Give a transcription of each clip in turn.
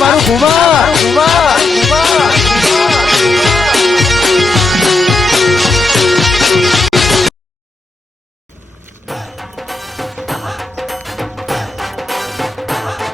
મારું ઘુમા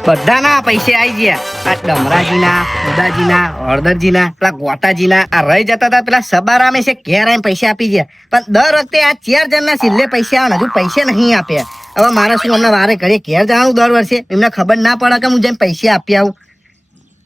બધાના પૈસે આવી ગયા. આ ડમરાજીના, ઉદાજીના, હળદરજીના, પેલા ગોટાજીના, આ રહી જતા હતા પેલા સબારામે છે ઘેર આવીને પૈસા આપી ગયા. પણ દર વખતે આ ચાર જણના સિલ્લે પૈસા આવે હજુ પૈસા નહીં આપ્યા હવે મારે શું અમને વારે કરીએ ઘેર જવાનું દર વર્ષે? એમને ખબર ના પડે કે હું જેમ પૈસા આપી આવું.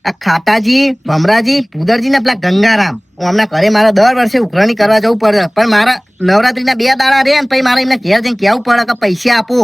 આ ખાટાજી ભમરાજી પુદરજી ને પેલા ગંગારામ. હું હમણાં ઘરે મારે દર વર્ષે ઉઘરાણી કરવા જવું પડે. પણ મારા નવરાત્રીના બે દાડા રહે ને પછી મારે એમને ઘેર જઈને કહેવું પડે કે પૈસા આપો.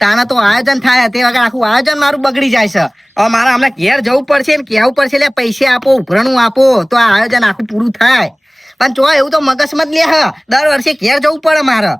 તાના તો આયોજન થાય તે વગર આખું આયોજન મારું બગડી જાય છે. હવે મારે હમણાં ઘેર જવું પડશે ને કહેવું પડશે એટલે પૈસા આપો, ઉઘરણું આપો, તો આ આયોજન આખું પૂરું થાય. પણ જો એવું તો મગજમાં જ લે હ. દર વર્ષે ઘેર જવું પડે મારે.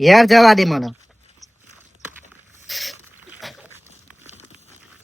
ઘેર જવા દે મને.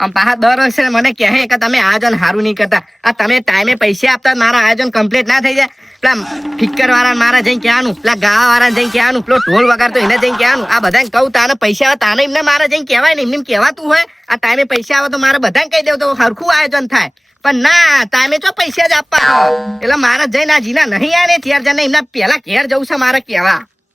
આમ દર વર્ષે મને કહે કે તમે આયોજન સારું નહીં કરતા. આ તમે ટાઈમે પૈસા આપતા મારા આયોજન કમ્પ્લીટ ના થઈ જાય. પેલા ફિક્કર વાળા મારા જઈને કહેવાનું, પેલા ગાવા વાળા જઈને કહેવાનું, પેલો ઢોલ વગાડતો એને જઈને કહેવાનું. આ બધાને કહું, તાને પૈસા આવે, તાને એમને મારે જઈને કહેવાય ને, એમને કહેવાતું હોય, આ ટાઈમે પૈસા આવે તો મારે બધાને કહી દેવું તો સરખું આયોજન થાય. પણ ના ટાઈમે તો પૈસા જ આપવા એટલે મારા જઈને આ જીના નહીં આવે ત્યાર જઈને એમના પહેલા ઘેર જવું છે મારે કહેવા.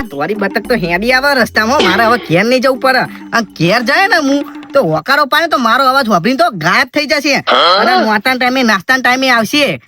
આહાહા, ધોરી બતક તો હેડી આવે રસ્તામાં મારે હવે ઘેર નહીં જવું પડે. આ ઘેર જાય ને હું તો હોકારો પાડે તો મારો અવાજ વાપરીને તો ગાયબ થઈ જશે. અને નોરતા ટાઈમે નાસ્તા ટાઈમે આવશે.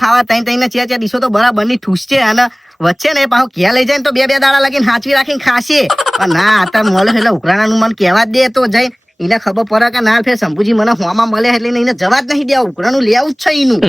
ખાવા તઈ તઈને ચાર ચાર ડીશો તો બરાબરની ઠૂસશે અને વચ્ચે ને પાછો ક્યાં લઈ જાય તો બે બે દાડા લગીને હાચવી રાખીને ખાશે. પણ ના અત્યારે મળે એટલે ઉકરાણાનું મન કહેવા દે તો જઈ એને ખબર પડે કે ના ફેર શંભુજી મને હોમાં મળે એટલે એને જવા જ નહીં દે ઉકરાણું લેવું જ છે એનું.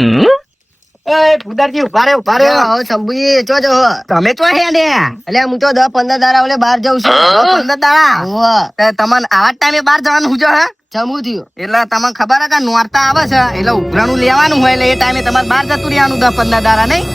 ભુદારજી ઊભા રે ઊભા રે હવે શંભુજી ચો જો તમે તો હે ને? એટલે હું તો દસ પંદર દાડા ઓલે બહાર જઉં છું. પંદર દાડા? તમને આવા ટાઈમે બહાર જવાનું હે જમું થયું. એટલે તમને ખબર કે નોરતા આવે છે એટલે ઉઘરાણું લેવાનું હોય એટલે એ ટાઈમે તમારે બહાર જતું રહેવાનું દસ પંદર દાડા નહીં?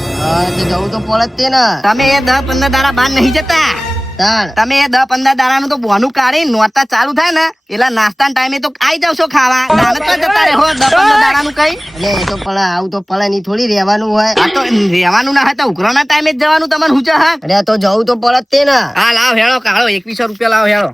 જવું તો પડે જ તે ને. તમે એ દસ પંદર દાડા બહાર નહીં જતા. તમે એ દસ પંદર દાડાનું તો બોનું કાઢી નોરતા ચાલુ થાય ને એટલે નાસ્તા ટાઈમે તો આઈ જાવ છો ખાવા નાને જતા રહો દસ પંદર દાડાનું કઈ. એટલે એ તો પડે આવું તો પડે નહીં થોડી રહેવાનું હોય. આ તો રહેવાનું ના હોય તો ઉઘરાણા ટાઈમે જ જવાનું તમને હું હા? અરે તો જવું તો પડે તે ને. હા લાવ હેળો કાઢો એકવીસો રૂપિયા લાવો હેળો.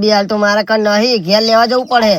બે હાલ તો મારે કઈ નહીં ઘેર લેવા જવું પડે.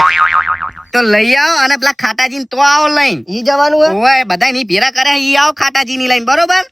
તો લઈ આવો અને પેલા ખાટાજી તો આવો લઈને. ઈ જવાનું હોય ઓય બધા ની ભેરા કરે ઈ આવો ખાટાજી ની લઈને બરોબર?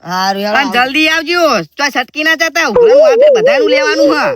પણ જલ્દી આવજો. તો છટકી ના જતા આપણે બધાનું લેવાનું હા.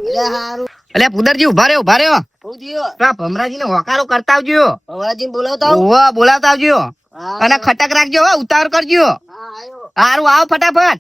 એટલે પુદરજી ઊભા રહ્યો ઊભા રહ્યો ભમરાજી ને હોકારો કરતા આવજો. ભમરાજી બોલાવતા ઓવા બોલાવતા આવજો. અને ખટક રાખજો હો ઉતાવળ કરજો. સારું હારું આવો ફટાફટ.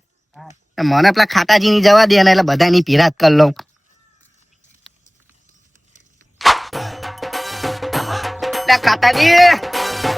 મને પેલા ખાટાજી ની જવા દે ને એટલે બધા ની પીરાત કરી લઉં. લે ખાતાજી.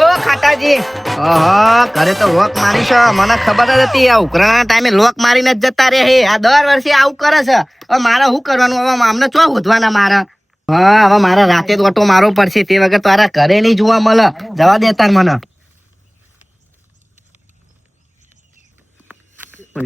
ઓ ખાતાજી. ઓહો ઘરે તો લોક મારી છે. મને ખબર જ હતી આ ઉકરાણા ટાઈમે લોક મારીને જ જતા રહે હે. આ દર વર્ષે આવું કરે છે. હવે મારે શું કરવાનું? હવે આમને ચો હોધવાના મારા? હા હવે મારે રાતે જ ઓટો મારવો પડશે. તે વગર તારા ઘરે નહીં જોવા મળે. જવા દે તાર મને.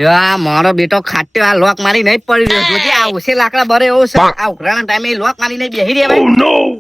આ મારો બેટો ખાટ્યો. આ લોક મારી નહીં પડી રહ્યો. જોજે આ ઓછે લાકડા બરે એવો છે. આ ઉકરાણા ટાઈમે લોક મારી નહીં બેહી રહેવાય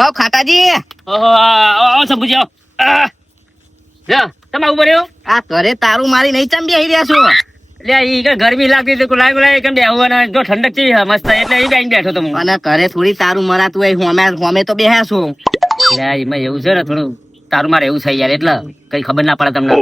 ઓ ખાતાજી. ઓ સંભુજી આવો. તમે ઊભો રહ્યો આ ઘરે તારું મારી નહીં ચમ બેહી રહ્યા છો? એટલે ગરમી લાગતી હતી કુલાય કુલાય કેમ બેહવું અને જો ઠંડક છે મસ્ત એટલે એ બેન બેઠો તો હું. અને ઘરે થોડી તારું મરાતું હોય હોમે હોમે તો બેહ્યા છો. એટલે એમાં એવું છે ને થોડું તારું મારે એવું છે યાર એટલે કઈ ખબર ના પડે તમને.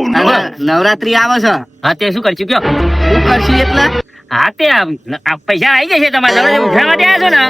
નવરાત્રી આવે છે? હા તે શું કરશું કયો? શું કરશું એટલે? હા તે પૈસા આવી જશે તમારે તમે ઉઠાવા દે છો ને?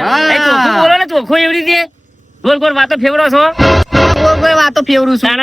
ચોખ્ખું બોલો ને ચોખ્ખું એવી રીતે. ગોલ બોલ વાતો ફેવરો છો? કોઈ કોઈ વાતો ફેવરું છું.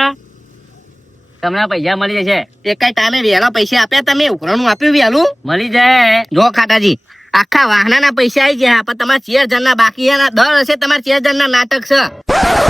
તમને પૈસા મળી જશે. એક કઈ ટાઈમે વહેલા પૈસા આપ્યા તમે ઉઘરાણું આપ્યું વેલું મળી જાય. જો ખાટાજી આખા વાહના પૈસા આવી ગયા પણ તમારા ચાર જણના બાકી દર હશે તમારા ચાર જણના નાટક છે.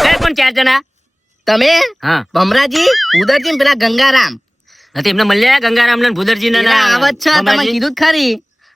કઈ પણ ચાર જણા? તમે? હા. ભમરાજી ઉદરજી ને પેલા ગંગારામ. નથી એમને મળ્યા ગંગારામ ને ભૂદરજી ના આવત છે તમે કીધું જ ખરી.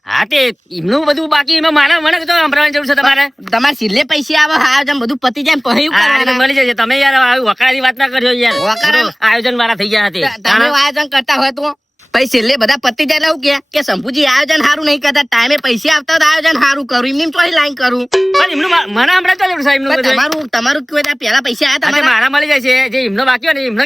હા તે એમનું બધું બાકી એમાં મારા મને તો સંભળાવવાની જરૂર છે તમારે. તમારે સિલ્લે પૈસા આવે હા જેમ બધું પતી જાય રીતે કરવાના. મળી જશે. તમે યાર આવી વકરાની વાત ના કરજો યાર. વકરા- આયોજન વાળા થઈ ગયા હતી તમે આયોજન કરતા હોય તો? પછી છેલ્લે બધા પતી જાય એવું કે કે શંભુજી આયોજન સારું નહીં કરતા. ટાઈમે પૈસા આવતા તો આયોજન સારું કરું. એમની ચોરી લાઈન કરું. પણ એમનું મને હમણાં ચાલુ છે બધું. તમારું તમારું કહેવાય ત્યાં પહેલા પૈસા આવ્યા તમારે? મારા મળી જશે જે એમનો બાકી હોય ને એમનો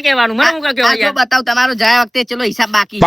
કહેવાનું. મને હું કહેવાય બતાવ તમારો જાય વખતે ચલો હિસાબ બાકી.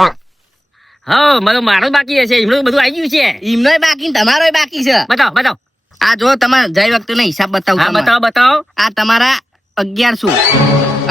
હા મારો મારો બાકી હશે. એમનું બધું આવી ગયું છે. એમનોય બાકી તમારો બાકી છે. બતાવો બતાવો. આ જો તમારે જય વખતે હિસાબ બતાવો બતાવો બતાવો. આ તમારા અગિયારસો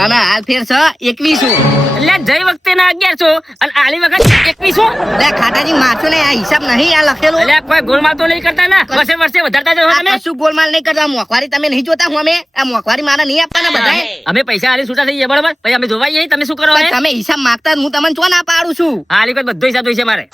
અને હાલ ફેર છે એકવીસો એટલે જઈ વખતે ના અગિયારસો અને આલી વખત એકવીસો એટલે ખાતાજી મારશો ને આ હિસાબ નહીં આ લખેલું. એટલે કોઈ ગોલમાલ તો નહીં કરતા ને? વર્ષે વર્ષે વધારતા જશો તમે. કશું ગોલમાલ નહીં કરતા મોખવારી તમે નહીં જોતા હું અમે. આ મોખવારી મારા નહીં આપવાના બધા અમે પૈસા આલી છૂટા થઈ ગયા બરોબર? પછી અમે જોવા જઈએ તમે શું કરો તમે હિસાબ માંગતા હું તમને ચો ના પાડું છું. આલી વખત બધો હિસાબ જોઈશે મારે.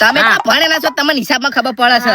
તમે તો ભણેલા છો? તમને હિસાબમાં ખબર પડે છે.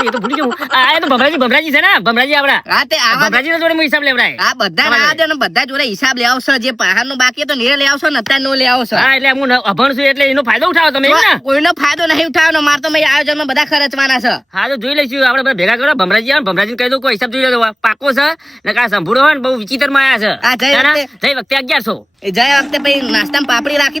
એ તો ભૂલી ગયું. આ તો ભમરાજી ભમરાજી છે ને? ભમરાજી આપડા હા તે આ ભમરાજી જોડે હું હિસાબ લેવડાય. આ બધા ના દે ને બધા જોડે હિસાબ લે આવશે. જે પહાડનું બાકી તો નીરે લે આવશે ને અત્યારે નો લે આવશે. હા એટલે હું અભણ છું એટલે એનો ફાયદો ઉઠાવો તમે ને? કોઈનો ફાયદો નહીં ઉઠાવવાનો માર તો મેં આયોજનમાં બધા ખર્ચવાના છે. હા તો જોઈ લઈશું. આપણે બધા ભેગા કરો ભમરાજી આવે ભમરાજી કહી દઉં કોઈ હિસાબ જોઈ લેજો. પાકો છે ને કા સંભૂળો હોય ને બહુ વિચિત્રમાં આયા છે. ના, વખતે અગિયારસો. એ વખતે પછી નાસ્તામાં પાપડી રાખી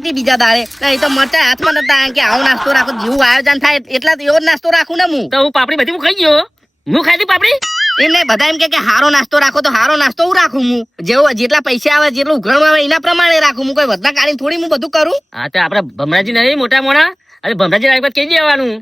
હતી બીજા દાડે. એ તો મરચા હાથમાં નતા કે આવો નાસ્તો રાખો. જેવું આયોજન થાય એટલા એવો નાસ્તો રાખું ને હું. તો હું પાપડી બધી હું ખાઈ ગયો? હું ખાધી પાપડી? એમને બધા એમ કે હારો નાસ્તો રાખો તો હારો નાસ્તો હું રાખું હું. જેવો જેટલા પૈસા આવે જેટલું ઉઘરણું આવે એના પ્રમાણે રાખું હું. કોઈ વધના કાઢીને થોડી હું બધું કરું. હા તો આપડે ભમરાજી નહીં મોટા મોટા અરે ભમરાજી આવી કહી દેવાનું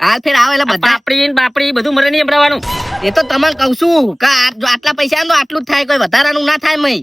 હાલ ફેર આવે એટલે બધા પાપડી બાપડી બધું મરે નહીં સંભળાવવાનું એ તો તમને કહું છું કે આટલા પૈસા તો આટલું જ થાય કોઈ વધારાનું ના થાય મય.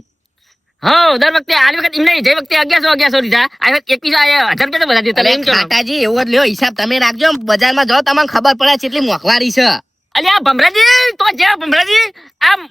હા દર વખતે આ વખત એમ નહીં જે વખતે અગિયારસો અગિયારસો લીધા આ વખત એકવીસો હજાર રૂપિયા તો બધા દીધા તમે ખાટાજી એવો જ લ્યો હિસાબ તમે રાખજો બજારમાં જાઓ તમને ખબર પડે કેટલી મોંઘવારી છે. અલ્યા ભમરાજી તો જે ભમરાજી આમ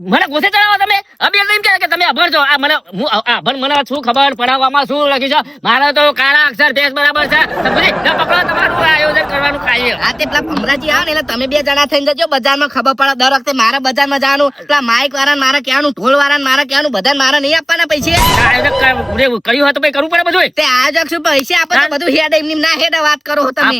મને ગોથે ચડાવો તમે? હવે એમ કે તમે અભણ છો. આ મને હું અભણ મને શું ખબર? પડાવવામાં શું લખી છે? મારે તો કાળા અક્ષર ભેસ બરાબર છે. સમજી લો પકડો તમારું આયોજન કરવાનું કાર્ય હા તે પેલા ભમરાજી આવે ને એટલે તમે બે જણા થઈને જજો. બજારમાં ખબર પડે દર વખતે મારે બજારમાં જવાનું. પેલા માઇક વાળા મારે કહેવાનું ઢોલ વાળા મારે કહેવાનું બધા મારે નહીં આપવાના પૈસે. આ કર્યું હોય તો ભાઈ કરવું પડે બધું તે આયોજક શું પૈસા આપે તો બધું હેડ એમની ના હેડ વાત કરો તમે.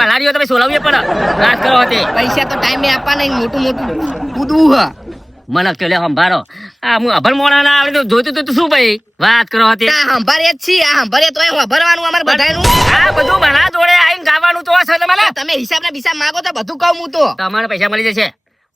પલારીઓ તમે સોલાવીએ પડે વાત કરો હતી પૈસા તો ટાઈમે આપવાના મોટું મોટું કૂદવું હ. મને કે લે સંભાળો. આ હું અભર મોણા ના આવડે તો જોઈતું તો શું ભાઈ? વાત કરો હતી. આ હંભારીએ જ છીએ. આ હંભારીએ તોય હંભારવાનું અમારે બધાયનું. આ બધું મારા જોડે આવીને ગાવાનું તો હશે તમારે? તમે હિસાબ ને બિસાબ માંગો તો બધું કહું હું તો. તમારે પૈસા મળી જશે.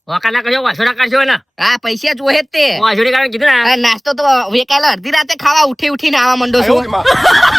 ના કરજો વાસોડા કાઢજો ને આ પૈસા જોહે જ તે. વાસોડી કાઢવાનું કીધું ને નાસ્તો તો વેકાયેલા અડધી રાતે ખાવા ઉઠી ઉઠીને આવા મંડો છો.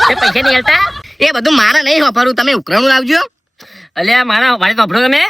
તે પૈસા નહીં હાલતા એ બધું મારે નહીં વાપરવું તમે ઉઘરાણું લાવજો. અલ્યા મારા મારે તો તમે.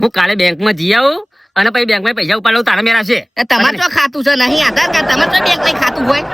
હું કાલે બેંકમાં જઈ આવું. અને પછી બેંકમાં પૈસા ઉપાડ તારા મેરા છે. તમારે તો ખાતું છે નહીં આધાર કાર્ડ તમારે તો બેંકમાં ખાતું હોય.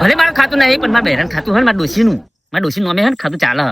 ભલે મારું ખાતું નહીં પણ મારા બહેરાન ખાતું હોય મારા ડોસી નું મારા ડોસી નું અમે ખાતું ચાલે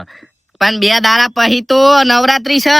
પણ બે દાડા પછી તો નવરાત્રી છે.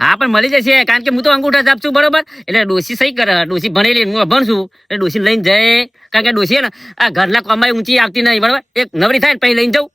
હા પણ મળી જશે કારણ કે હું તો અંગૂઠા છાપ છું બરોબર? એટલે ડોશી સહી કરે ડોશી ભણેલી હું અભણ છું. એટલે ડોશી લઈને જાય કારણ કે ડોશી ને આ ઘરના કમાઈ ઊંચી આવતી નહીં બરોબર? એક નવરી થાય ને પછી લઈને જાઉં.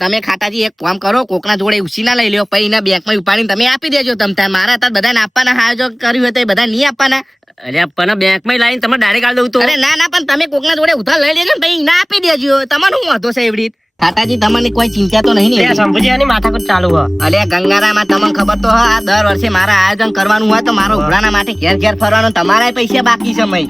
તમ- ખાતાજી એક કામ કરો કોકના જોડે ઉછી ના લઈ લ્યો પછી એના બેંકમાં ઉપાડીને તમે આપી દેજો તમે મારા હતા બધાને આપવાના આયોજન કર્યું હતું એ બધા નહીં આપવાના. અરે પણ બેંકમાં લાવીને તમે ડાયરેક્ટ આલ દઉં તો. અરે ના ના પણ તમે કોકના જોડે ઉધાર લઈ લેજો ને પછી ના આપી દેજો. તમારું શું વાંધો છે એવડી ખાતાજી તમને કોઈ ચિંતા તો નહીં ને શંભુજીની માથાકૂટ ચાલુ હ અલે ગંગારામાં તમને ખબર તો આ દર વર્ષે મારા આયોજન કરવાનું હોય તો મારો ઉઘરાણા માટે ઘેર ઘેર ફરવાનો તમારા પૈસા બાકી છે મય.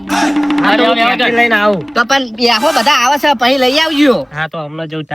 તો હું લઈને આવું તો પણ બધા આવે છે પછી લઈ આવજો. હા તો હમણાં જવું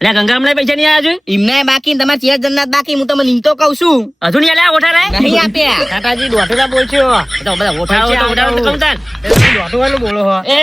એટલે ગંગારામ પૈસા નહીં આવ્યા જોઈએ એમને બાકી તમારે ચેર જન્નત બાકી હું તમને નીતો કહું છું હજુ નહીં આલ્યા ઓઠા રે નહીં આપ્યા કાકાજી દોઠુડા બોલ છો તો બધા ઓઠા ઓઠા હોય તો કહું તાન. દોઢું બોલો હો એ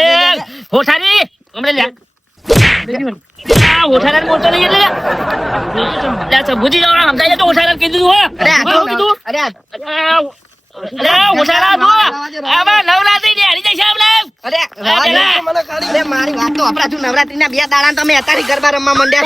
ઓઠારી અમને લે ઓઠારાને બોલતો નહીં એટલે લ્યા. લ્યા, સમજાય તો ઓઠારાને કીધું હો. અરે કીધું અરે ઓઠારા જો. ની હારી જાય છે. અરે મારી વાત તો આપણા નવરાત્રીના બે દાડા તમે અત્યારે ગરબા રમવા માંડ્યા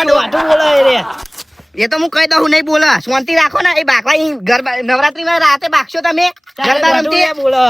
એ તો હું કહી દઉં નહીં બોલે. શાંતિ રાખો ને. એ બાકવા ગરબા નવરાત્રીમાં રાતે બાકશો તમે. ગરબા રમતી. બોલો.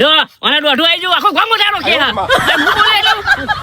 જો, અને દોઢું આઈ ગયું, આખો ગામ ઓઠારો કે હા. અને હું બોલું એટલે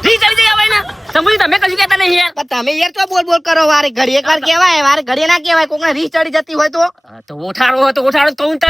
રી ચડી જાય હવે એને. સંભુજી તમે કશું કહેતા નહીં યાર. પણ તમે યાર તો બોલ બોલ કરો વારે ઘડી એક વાર કહેવાય વારે ઘડી ના કહેવાય. કોકને રીસ ચડી જતી હોય તો? તો ઓઠારો હોય તો ઓઠારો કહું. તો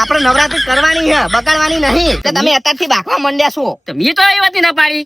આપણે નવરાત્રી કરવાની છે બગાડવાની નહીં. તો તમે અત્યારથી બાકવા મંડ્યા છો. તો મેં તો એ વાતની ના પાડી.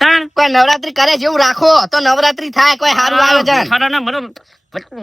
તાણ. કોઈ નવરાત્રી કરે જેવું રાખો તો નવરાત્રી થાય કોઈ સારું આયોજન. ઓઠારાના મને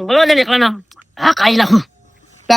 બોલો ને નીકળવાના હા કાઈ નાખું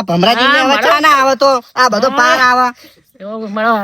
ભમરાજી ને હા, હવે મારો- ચા ના આવે તો આ બધો પાર આવે.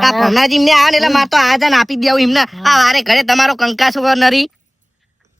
આ ભમરાજી ને આવે એટલે મારે તો આયોજન આપી દેવું એમને. આ વારે ઘરે તમારો કંકાસ નરી.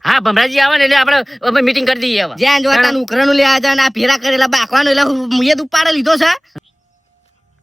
હા ભમરાજી આવે ને એટલે આપણે મીટિંગ કરી દઈએ જ્યાં જોતા ઉકરણું લે આયોજન આ ભેરા કરેલા બાકવાનું એટલે મુએ ઉપાડે લીધો છે.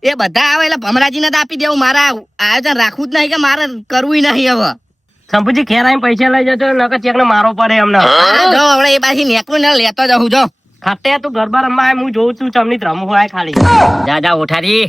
એ બધા આવે એટલે ભમરાજી ને આપી દેવું. મારા આયોજન રાખવું જ નહીં કે મારે કરવું નહીં હવે. સંપુજી ઘેર પૈસા લઈ જતો નકર ચેક ને મારો પડે એમને. જો હવે એ પાછી નેકરું ને લેતો જવું જો. ખાતે તું ગરબા રમવા હું જોઉં છું ચમની રમવું હોય ખાલી. જા જા ઉઠારી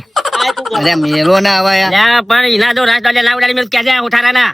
અરે મેરો ના આવે યાર. પણ ઈના જો રાજ દાલે લાવડાની મેલ ક્યાં જા ઉઠારા ના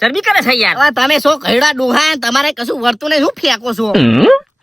ચરબી કરે છે યાર. તમે શું કહેડા ડોહા તમારે કશું વર્તું નહીં શું ફેંકો છો?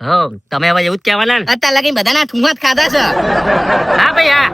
હો તમે હવે એવું જ કહેવાના ને. અત્યારે લગી બધાના ઠુંગા જ ખાધા છે. હા ભાઈ હા.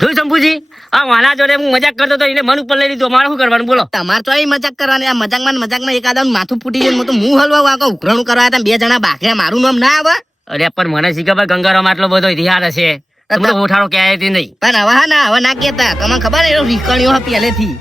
જોઈ શંભુજી? આ વાલા જોડે હું મજાક કરતો તો એને મન ઉપર લઈ લીધો. મારે શું કરવાનું બોલો. તમારે તો એ મજાક કરવાની આ મજાકમાં મજાકમાં એકાદા માથું ફૂટી જાય હું તો મું હલવા વાગો ઉઘરણું કરવા હતા બે જણા બાકી મારું નામ ના આવે. અરે પણ મને શી ખબર ગંગારામાં આટલો બધો ઇતિહાસ હશે? તમને ઉઠાડો ક્યાંય હતી નહીં. પણ હવે હા ના હવે ના કેતા તમને ખબર એનો રીકણ્યો હા પહેલેથી.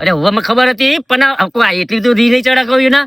અરે હવે મને ખબર હતી પણ આ એટલી તો રી નહીં ચડાવ્યું ને?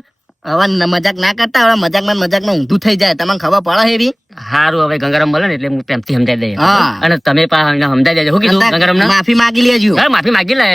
હવે મજાક ના કરતા હવે મજાકમાં મજાકમાં ઊંધું થઈ જાય. તમને ખબર પડે એવી સારું હવે ગંગારામ મળે ને એટલે હું પ્રેમથી સમજાઈ દઈએ. અને તમે પણ સમજાઈ દેજો. શું કીધું ગંગારામ માફી માગી લેજો. માફી માગી લે.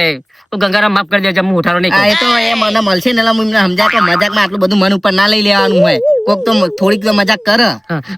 તો ગંગારામ માફ કરી દેજો હું ઉઠારો નહીં એ તો એ મને મળશે ને હું એમને સમજાય કે મજાકમાં આટલું બધું મન ઉપર ના લઈ લેવાનું હોય. કોક તો થોડીક તો મજાક કરે.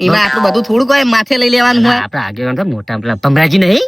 એમાં આટલું બધું થોડુંક હોય માથે લઈ લેવાનું હોય. આપણે આગેવાન તો મોટા પેલા ભમરાજી નહીં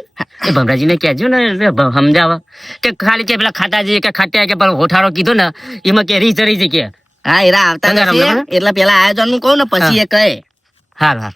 એ ભમરાજી ને કહેજો ને સમજાવે કે ખાલી કે પેલા ખાતાજી કે ખાટ્યા કે પણ હોઠારો કીધો ને એમાં કે રહી છે કે. હા એરા આવતા નથી એટલે પેલા આયોજનનું કહું ને પછી એ કહે. હાલ હાર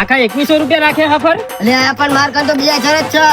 આખા એકવીસો રૂપિયા રાખે હફર એટલે આ પણ માર કરતો બીજા જ છે.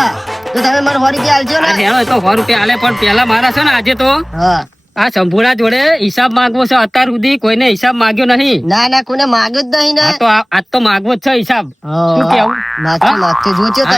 તો તમે મને સો રૂપિયા આલજો ને. તો સો રૂપિયા આલે પણ પેલા મારા છે ને આજે તો હા. આ શંભુડા જોડે હિસાબ માંગવો છે અત્યાર સુધી કોઈને હિસાબ માંગ્યો નહીં. ના ના કોને માંગ્યો જ નહીં ને. તો આજ તો માંગવો જ છે હિસાબ. શું કેવું?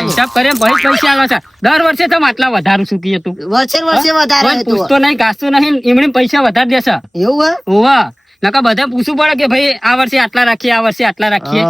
હિસાબ કરે ભાઈ પૈસા આવે છે. દર વર્ષે તમે આટલા વધારું ચૂકી હતું. વર્ષે વર્ષે વધારે પૂછતો નહીં કાચતું નહીં એમણે પૈસા વધારી દેશે. એવું હોવા. નકા બધા પૂછવું પડે કે ભાઈ આ વર્ષે આટલા રાખીએ આ વર્ષે આટલા રાખીએ.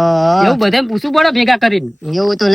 એવું બધા પૂછવું પડે ભેગા કરીને. એવું તો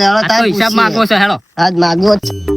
હિસાબ માંગવો છે હેડો. આજ માગવો છે.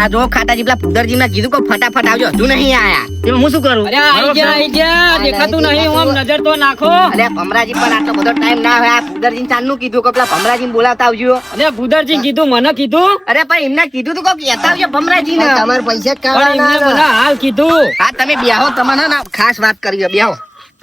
આ જો ખાતા જીપલા પુદરજી ને કીધું કે ફટાફટ આવજો. હજુ નહીં આયા. એમાં હું શું કરું? અરે આઈ ગયા આઈ ગયા. દેખાતું નહીં આમ નજર તો નાખો. અરે ભમરાજી પણ આટલો બધો ટાઈમ ના હોય. આ પુદરજી ચાંદનું કીધું કે પેલા ભમરાજી બોલાવતા આવજો. અરે પુદરજી કીધું મને કીધું? અરે પણ એમને કીધું તું કે કહેતા આવજો ભમરાજી ને તમારે પૈસા જ પણ કાઢવાના મને હાલ કીધું. હા તમે બેહો તમને ના ખાસ વાત કરી બેહો.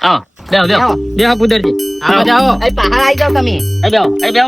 આવો બેહો બેહો. બેહો. ભૂદરજી. આવો જાઓ અહીં પહાડ આવી જાઓ તમે. અહીં બેહો અહીં બેહો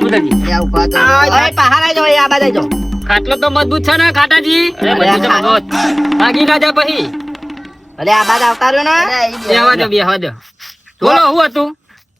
તો પહાડ આવી જાઓ આ બાજુ જાઓ. ખાટલો તો મજબૂત છે ને ખાટાજી? અરે મજબૂત છે મજબૂત. ભાગી ના જા પછી. અરે આ બાદ આવતા રહ્યો ને. બેહવા દો બેહવા દો. બોલો હું હતું?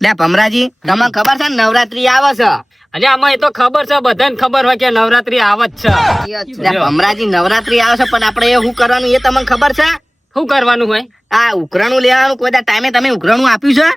લે ભમરાજી તમને ખબર છે નવરાત્રી આવે છે? અરે આમાં એ તો ખબર છે બધાને ખબર હોય કે નવરાત્રી આવત છે. ઈ જ છે. લે ભમરાજી નવરાત્રી આવે છે પણ આપણે એ શું કરવાનું એ તમને ખબર છે? શું કરવાનું હોય? આ ઉઘરાણું લેવાનું કોઈ દા ટાઈમે તમે ઉઘરાણું આપ્યું છે?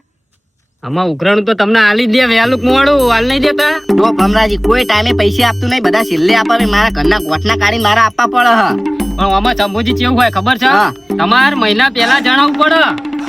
આમાં ઉઘરાણું તો તમને આલી દે વહેલું મોડું હાલ નહીં દેતા. તો ભમરાજી કોઈ ટાઈમે પૈસા આપતું નહીં બધા છેલ્લે આપે મારા ઘરના ગોઠના કાઢી મારા આપવા પડે હ. પણ આમાં શંભુજી કેવું હોય ખબર છે? તમારે મહિના પહેલા જણાવવું પડે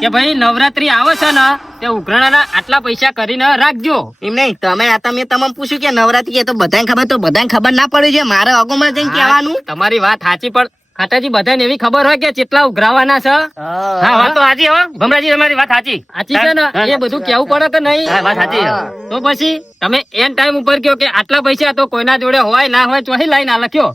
કે ભાઈ નવરાત્રી આવે છે ને તે ઉઘરાણાના આટલા પૈસા કરીને રાખજો. એમ નહીં તમે આ તમે તમને પૂછ્યું કે નવરાત્રી એ તો બધાને ખબર તો બધાને ખબર ના પડી છે મારે અગોમાં જઈને કહેવાનું. તમારી વાત સાચી પણ ખાતાજી બધાને એવી ખબર હોય કે કેટલા ઉઘરાવાના છે? હા. વાત તો સાચી હો. ભમરાજી તમારી વાત સાચી સાચી છે ને? એ બધું કેવું પડે કે નહીં? વાત સાચી તો પછી તમે એન ટાઈમ ઉપર કયો કે આટલા પૈસા તો કોઈના જોડે હોય ના હોય ચોહી લાઈન આ લખ્યો.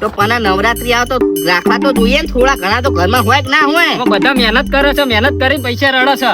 તો પણ નવરાત્રી આવે તો રાખવા તો જોઈએ ને થોડા ઘણા તો ઘરમાં હોય કે ના હોય? બધા મહેનત કરે છે મહેનત કરી પૈસા રડે છે.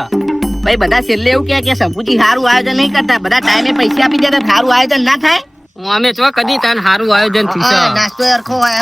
ભાઈ બધા છેલ્લે એવું કે સંપુજી સારું આયોજન નહીં કરતા. બધા ટાઈમે પૈસા આપી દે સારું આયોજન ના થાય? અમે ચો કદી તાન સારું આયોજન થયું નાસ્તો હરખો હોય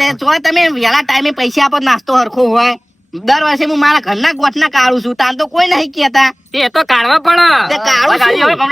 હે છો તમે વેલા ટાઈમે પૈસા આપો નાસ્તો હરખો હોય. દર વર્ષે હું મારા ઘરના ગોઠના કાઢું છું. તાન તો કોઈ નહીં કેતા તે તો કાઢવા પડે. કાઢું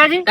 છું.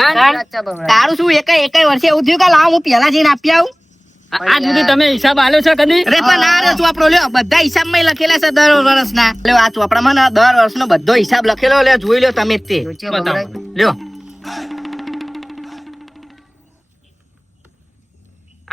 એક. કાઢું છું. એકાઈ વર્ષે એવું થયું કે લાવ હું પેલા જઈને આપી આવું. આજ સુધી તમે હિસાબ આલ્યો છે કદી? અરે પણ આ ચોપડો લ્યો. બધા હિસાબમાં લખેલા છે દર વર્ષના. લ્યો આ ચોપડામાં ને દર વર્ષનો બધો હિસાબ લખેલો લ્યો જોઈ લ્યો તમે તે. લ્યો.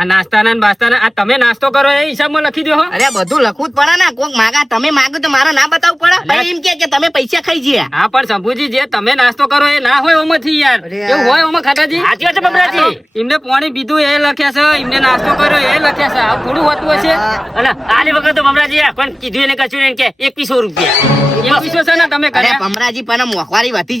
આ નાસ્તાના ને બાસ્તાના આ તમે નાસ્તો કરો એ હિસાબમાં લખી દો અરે બધું લખવું જ પડે ને. કોક માગા તમે માગો તો મારે ના બતાવવું પડે. ભાઈ એમ કે કે તમે પૈસા ખાઈ ગયા. હા પણ શંભુજી જે તમે નાસ્તો કરો એ ના હોય ઓમાંથી યાર. એવું હોય ઓમાં ખાતાજી? સાચી વાત છે બબરાજી એમને પાણી પીધું એ લખ્યા છે એમને નાસ્તો કર્યો એ લખ્યા છે. આ થોડું હોતું હશે? અને આલી વખત તો બમરાજી પણ કીધું એને કશું એમ કે એકવીસો રૂપિયા. એકવીસો? છે ને તમે કર્યા? ભમરાજી પણ મોંઘવારી વધી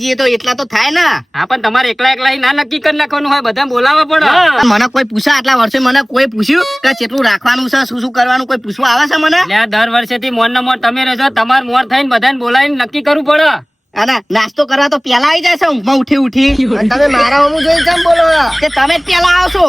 જઈએ તો એટલા તો થાય ને. હા પણ તમારે એકલા એકલા ના નક્કી કરી નાખવાનું હોય બધા બોલાવવા પડે. પણ મને કોઈ પૂછા આટલા વર્ષે મને કોઈ પૂછ્યું કે કેટલું રાખવાનું છે શું શું કરવાનું કોઈ પૂછવા આવે છે મને? લે દર વર્ષેથી મોર ને મોર તમે રહેજો તમાર મોર થઈને બધાને બોલાવીને નક્કી કરવું પડે. અને નાસ્તો કરવા તો પેલા આવી જાય છે ઊંઘમાં ઉઠી ઉઠી. તમે મારા હું જોઈ કેમ બોલો કે તમે જ પેલા આવશો.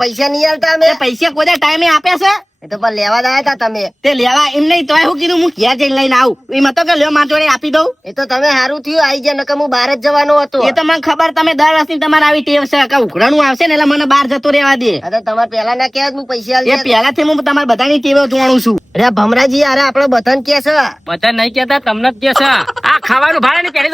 પૈસા નહીં આવતા અમે? પૈસા કોઈ ટાઈમે આપે છે? એ તો પણ લેવા આયા તા તમે. તે લેવા એમ નહીં તોય હું કીધું હું ઘેર જઈને લઈને આવું? એમાં તો કે લ્યો માર જોડે આપી દઉં. એ તો તમે સારું થયું આવી ગયા નકર હું બહાર જ જવાનો હતો. એ તો મને ખબર તમે દર વર્ષની તમારે આવી ટેવ છે કે ઉઘરાણું આવશે ને એટલે મને બહાર જતો રહેવા દે. અરે તમારે પેલા ના કહેવા હું પૈસા એ પહેલાથી હું તમારા બધાની ટેવો જોવાનું છું. અરે ભમરાજી અરે આપડે બધાને કે છે. બધા નહીં કેતા તમને જ કે છે. આ ખાવાનું ભાડે ની પેલી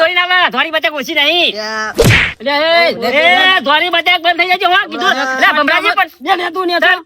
દોરી ના આવે ધોરી બચક ઓછી નહીં. ધોરી બચક બંધ થઈ જાય હા કીધું. ભમરાજી પણ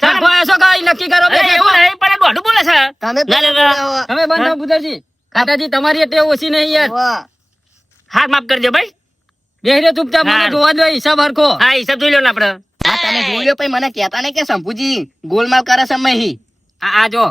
ચાલ. નક્કી કરો એવું નહીં પણ દોઢું બોલે છે. તમે ના, ના, ના. પેલા તમે બંધ ભૂતરજી. કાકાજી તમારી ટેવ ઓછી નહીં યાર. હાથ માફ કરજો ભાઈ. બેહરે ચૂપચાપ મને જોવા દો હિસાબ હરખો. હા હિસાબ જોઈ લો ને આપડે હા તમે જોઈ લો પછી મને કહેતા નહીં કે શંભુજી ગોલમાલ કરે છે મહી. આ આ જો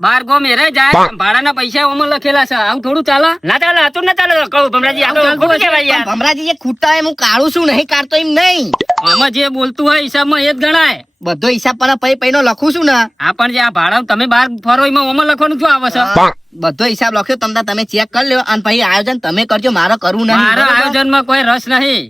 બાર ગોમ મેરે જાય ભાડાના પૈસા ઓમાં લખેલા છે. આવું થોડું ચાલે? ના ચાલે હતું ના ચાલે કહું ભમરાજી આ ખોટું કહેવાય યાર. ભમરાજી જે ખૂટતા હોય હું કાઢું છું નહીં કાઢતો એમ નહીં. આમાં જે બોલતું હોય હિસાબમાં એ જ ગણાય. બધો હિસાબ પણ પૈ પૈનો લખું છું ને. આ પણ જે આ ભાડા તમે બહાર ફરો એમાં ઓમાં લખવાનું શું આવે છે? બધો હિસાબ લખ્યો તમને તમે ચેક કરી લ્યો. અને પછી આયોજન તમે કરજો મારે કરવું નહીં. મારા આયોજનમાં કોઈ રસ નહીં.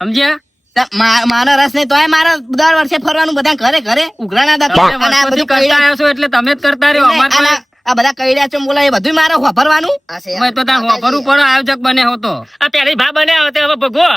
સમજ્યા? તો મારા રસ નહીં તોય મારા દર વર્ષે ફરવાનું બધા ઘરે ઘરે ઉઘરાણા છો એટલે તમે જ કરતા રહ્યો. અમારે આ બધા કહી રહ્યા છો બોલા એ બધું મારે વાપરવાનું છે તો ત્યાં વાપરવું પડે આયોજક બને હોતો આ પેલી ભા બન્યા હવે ભગવો.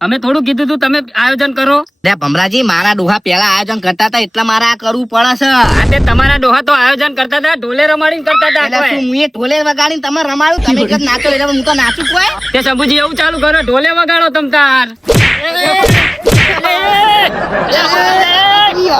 અમે થોડું કીધું તું તમે આયોજન કરો. ભમરાજી મારા ડોહા પેલા આયોજન કરતા હતા એટલા મારે આ કરવું પડે છે. આજે તમારા ડોહા તો આયોજન કરતા હતા ઢોલે રમાડીને કરતા હતા હું ઢોલે વગાડીને તમે રમાડું? તમે કદ નાચો એટલે હું તો નાચું કોઈ? તે શંભુજી એવું ચાલુ કરો ઢોલે વગાડો તમ તાર.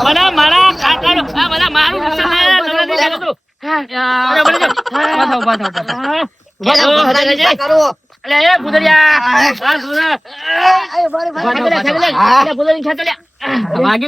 મારા મારા મારું નુકસાન થાય, તો. અલે, એ. આ.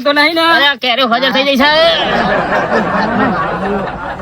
તો નહીં ને અરે, આ થઈ જાય છે.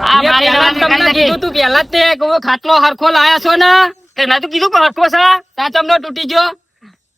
આ મારી પહેલા તમને કીધું તું પહેલા જ તે કે હવે ખાટલો હરખો લાયા છો ને તે તે તું કીધું કે હરખો છે? સાચમનો તૂટી ગયો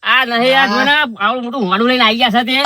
આ નહીં યાર જોને આવડું મોટું હોડું લઈને આવી ગયા છે તે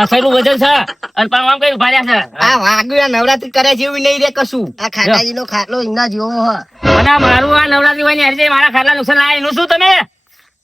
અસરનું વજન છે. અને પાછું આમ કઈ ઊભા છે. આ વાગ્યું નવરાત્રી કરે જેવું નહીં રે કશું. આ ખાટાજી નો ખાટલો એમના જેવો હ અને મારું આ નવરાત્રી હોય ને હરજે મારા ખાટલા નુકસાન આ એનું શું તમે?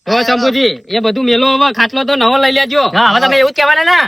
ઓ શંભુજી એ બધું મેલો હવે ખાટલો તો નવો લઈ લેજો. હા હવે તમે એવું જ કહેવાના ને.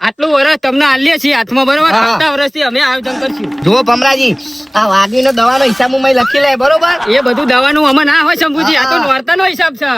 આટલું વર્ષ તમને આલીએ છીએ હાથમાં બરોબર? આટલા વર્ષથી અમે આયોજન કરશું. જો ભમરાજી આ વાગીનો દવાનો હિસાબ હું લખી લે બરોબર? એ બધું દવાનું અમે ના હોય શંભુજી. આ તો હા. નોરતાનો હિસાબ છે.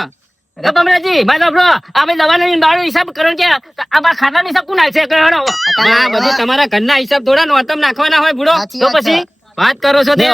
તો ભાઈ બાપરો આ ભાઈ દવાનો હિસાબ કરો કે આ ખાતાનો હિસાબ કોણ હાલશે? કહો આ બધું તમારા ઘરના હિસાબ થોડા નોરતમ નાખવાના હોય બુડો. તો પછી વાત કરો છો તે.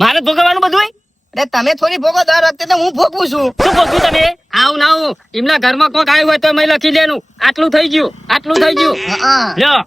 મારે ભોગવવાનું બધું અરે તમે થોડી ભોગો દર વખતે તો હું ભોગવું છું. શું ભોગવું તમે? આવું ના આવું. એમના ઘરમાં કોક આવ્યું હોય તો મેં લખી દેનું. આટલું થઈ ગયું. આટલું થઈ ગયું. હા. લ્યો.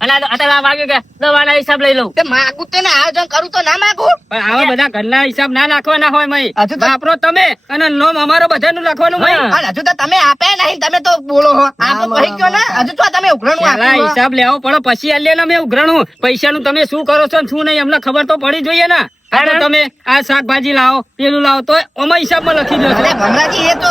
અને આ અત્યારે આ વાગ્યું કે દવાના હિસાબ લઈ લઉં. તે માગું તેને આયોજન કરું તો ના માગું. પણ આવા બધા ઘરના હિસાબ ના નાખવાના હોય મય. હજુ તો- તમે અને નોમ અમારો બધાનું લખવાનું મય. હજુ તો તમે આપે નહીં તમે તો બોલો હો. આ તો કહી ગયો ને હજુ તો તમે ઉઘરાણું પેલા હિસાબ લેવો પડે પછી આલીએ ને અમે ઉઘરાણું. પૈસાનું તમે શું કરો છો શું નહીં અમને ખબર તો પડી જોઈએ ને. આ તમે આ શાકભાજી લાવો પેલું લાવો તો ઓમાં હિસાબમાં લખી દો મારા ઘર ભમરાજી એ તો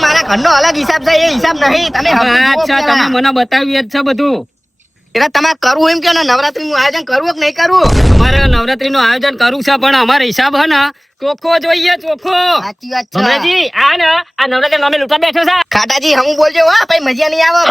મારા ઘરનો અલગ હિસાબ છે એ હિસાબ નહીં. તમે અચ્છા તમે મને બતાવ્યું જ છે બધું. એટલે તમારે કરવું એમ કે નવરાત્રી નું આયોજન કરવું કે નહીં કરવું? અમારે નવરાત્રી નું આયોજન કરવું છે પણ અમારે હિસાબ હે ને ચોખ્ખો જોઈએ ચોખ્ખો. સાચી વાત છે. ભમરાજી આ ને આ નવરાત્રી અમે લૂંટા બેઠો છે. ખાટાજી હું બોલજો હા પછી મજા નહીં આવે.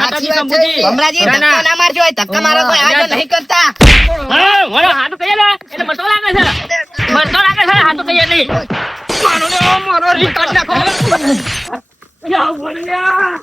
ખાટાજી ના, ના. ધક્કો ના મારજો હોય ધક્કા મારો કોઈ આયોજન નહીં કરતા. હા મારો હાથ કહીએ ને એટલે મરતો લાગે છે. મરતો લાગે છે હાથ કહીએ નહીં. મારો ને, મારો રી નાખો. યા ભોળિયા.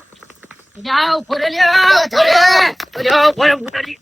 જાઓ, ફોરે. જાઓ, ભોળિયા, ભોળિયા.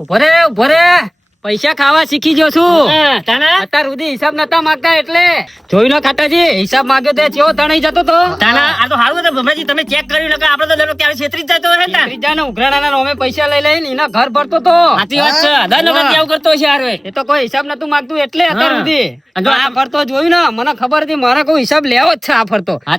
ઊભો રે, ઊભો રે. પૈસા ખાવા શીખી ગયો છું. હા, અત્યાર સુધી હિસાબ નતા માંગતા એટલે. જોઈ લો ખાતાજી હિસાબ માંગ્યો તે ચેવો તણાઈ જતો તો. તાના, આ તો હારું હતું ભમરાજી તમે ચેક કર્યું નકર આપણે તો દરરોજ ક્યારે છેતરી જતો હે ને ત્રીજાના ઉઘરાણાના નોમે પૈસા લઈ લઈને એના ઘર ભરતો તો. સાચી વાત છે. દર નંબર કેવું કરતો હશે હારું એ. તો કોઈ હિસાબ નતું માંગતું એટલે અત્યાર સુધી. જો આ ફરતો જોયું ને મને ખબર હતી મારા કોઈ હિસાબ લેવો જ છે આ ફરતો. આ.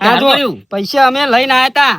પૈસા અમે લઈને આવ્યા તા.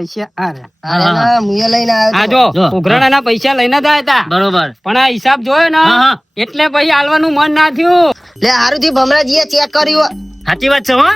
પૈસા આ ના લઈને આ આવ્યો જો જો. ઉઘરાણાના પૈસા લઈને જ આવ્યા હતા બરોબર. પણ આ હિસાબ જોયો ને હા, હા. એટલે પછી આલવાનું મન ના થયું. લે હારું થી ભમરાજીએ ચેક કર્યું સાચી વાત છે હો.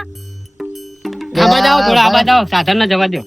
આબા બાજુ થોડા આબા બાજુ સાધન ના જવા દો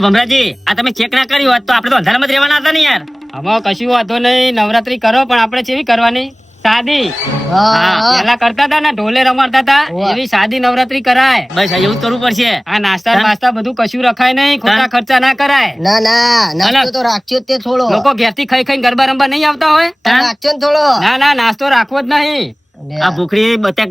ભમરાજી આ તમે ચેક ના કર્યું હોત તો આપણે તો અંધારામાં જ રહેવાના હતા ને યાર. હવે કશું વાંધો નહીં નવરાત્રી કરો પણ આપણે કેવી કરવાની? હા. પેલા કરતા હતા ને ઢોલે રમાડતા હતા. એવી સાદી નવરાત્રી કરાય. બસ એવું કરવું પડશે. આ નાસ્તા બાસ્તા બધું કશું રખાય નહીં ખોટા ખર્ચા ના કરાય. ના ના નાસ્તો તો રાખજો તે થોડો. લોકો ઘેરથી ખાઈ ખાઈ ગરબા રમવા નહીં આવતા હોય? રાખજો ને થોડો. ના ના નાસ્તો રાખવો જ નહીં. આ ભૂખડી બતક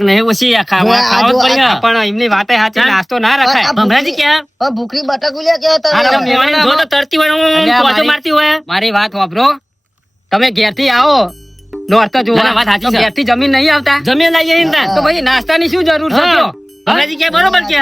નહીં ઓછી ખાવા ખાવા પડે પણ એમની વાતે સાચી નાસ્તો ના રખાય. ભમરાજી ક્યાં ભૂખડી ભૂખરી ઉલ્યા તો તરતી હોય મારતી હોય. મારી વાત વાપરો. તમે ઘેરથી આવો. નોરતા અર્થ જોવા. વાત સાચી છે. ઘેરથી જમીન નહીં આવતા? જમીન લઈ એમ તો ભાઈ નાસ્તાની શું જરૂર છે હા. કે બરોબર કે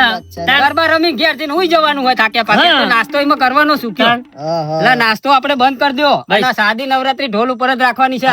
ગરબા રમી ઘેર જઈને હુઈ જવાનું હોય થાક્યા પાક્યા તો નાસ્તો એમાં કરવાનો શું. એટલે નાસ્તો આપણે બંધ કરી દો અને સાદી નવરાત્રી ઢોલ ઉપર જ રાખવાની છે.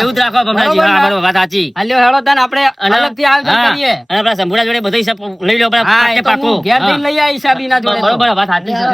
એવું જ રાખો ભમરાજી. હા બરોબર વાત સાચી. હાલ્યો હેળો તને આપણે અલગથી આયોજન કરીએ. અને આપણા સંભુડા જોડે બધા હિસાબ લઈ લો આપણા પાકે પાકો. ઘેર જઈને હા. લઈ આવીશ સાબીના જોડે. બરોબર વાત સાચી છે.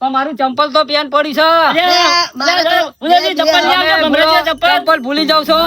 પણ મારું ચંપલ તો પેન પડી છે. ચંપલ ભૂલી જાવ છો.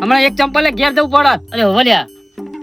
હમણાં એક ચંપલ ઘેર જવું પડત. અરે વલ્યા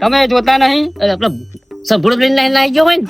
તમે જોતા નહીં? આપણો સંભુડો લઈને લાઈન ગયો હોય ને.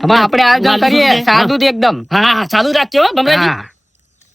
હમણાં આપણે આયોજન કરીએ? સાદું એકદમ. હા હા સાધુ રાખજો હો, ભમરાજી.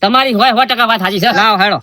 તમારી હોય સો ટકા વાત સાચી છે. લાવ હેડો.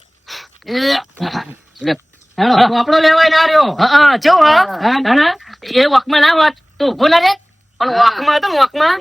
હેડો. આપણો લેવાય ના રહ્યો. હા હા ચેવો હા. એ વોકમાં ના વાત. તું ઊભો ના રે. પણ વોકમાં તો ને વોકમાં.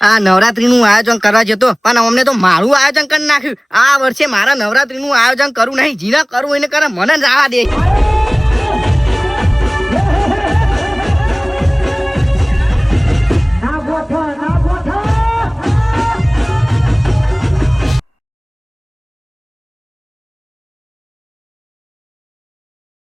આ નવરાત્રી નું આયોજન કરવા જતો, પણ અમને તો મારું આયોજન કરી નાખ્યું. આ વર્ષે મારા નવરાત્રી નું આયોજન કરવું નહીં. જીના કરવું એને કરે, મને જ રાહ દે.